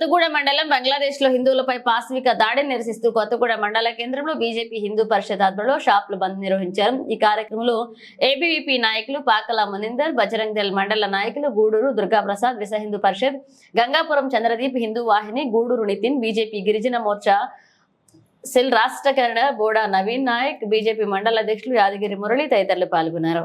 కొత్తగూడ మండలం బంగ్లాదేశ్లో హిందువులపై పాశవిక దాడిని నిరసిస్తూ కొత్తగూడ మండల కేంద్రంలో బీజేపీ హిందూ పరిషత్ ఆధ్వర్యంలో షాపులు బంద్ నిర్వహించారు. ఈ కార్యక్రమంలో ఏబీవీపీ నాయకులు పాకల మనిందర్ బజరంగ్ దళ్ మండల నాయకులు గూడూరు దుర్గాప్రసాద్ విశ్వ హిందూ పరిషత్ గంగాపురం చంద్రదీప్ హిందూ వాహిని గూడూరు నితిన్ బీజేపీ గిరిజన మోర్చా సెల్ రాష్ట్ర కన్నడ బోడా నవీన్ నాయక్ బీజేపీ మండల అధ్యక్షులు యాదగిరి మురళి తదితరులు పాల్గొన్నారు.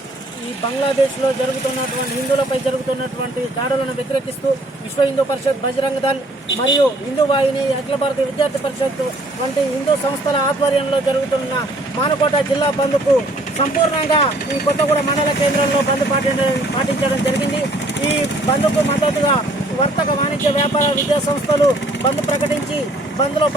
ఈ బంగ్లాదేశ్లో జరుగుతున్నటువంటి హిందువులపై జరుగుతున్నటువంటి దాడులను వ్యతిరేకిస్తూ విశ్వ హిందూ పరిషత్ బజరంగ దళ్ మరియు హిందూ వాహిని అఖిల భారతీయ విద్యార్థి పరిషత్ వంటి హిందూ సంస్థల ఆధ్వర్యంలో జరుగుతున్న మానకోట జిల్లా బంద్కు సంపూర్ణంగా ఈ కొత్తగూడ మండల కేంద్రంలో బంద్ పాటించడం పాటించడం జరిగింది. ఈ బంద్కు మద్దతుగా వర్తక వాణిజ్య వ్యాపార విద్యా సంస్థలు బంద్ ప్రకటించి బంద్లో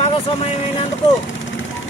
భాగస్వామ్యమైనందుకు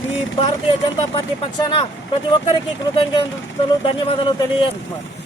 ఈ భారతీయ జనతా పార్టీ పక్షాన ప్రతి ఒక్కరికి కృతజ్ఞతలు ధన్యవాదాలు తెలియజేస్తున్నారు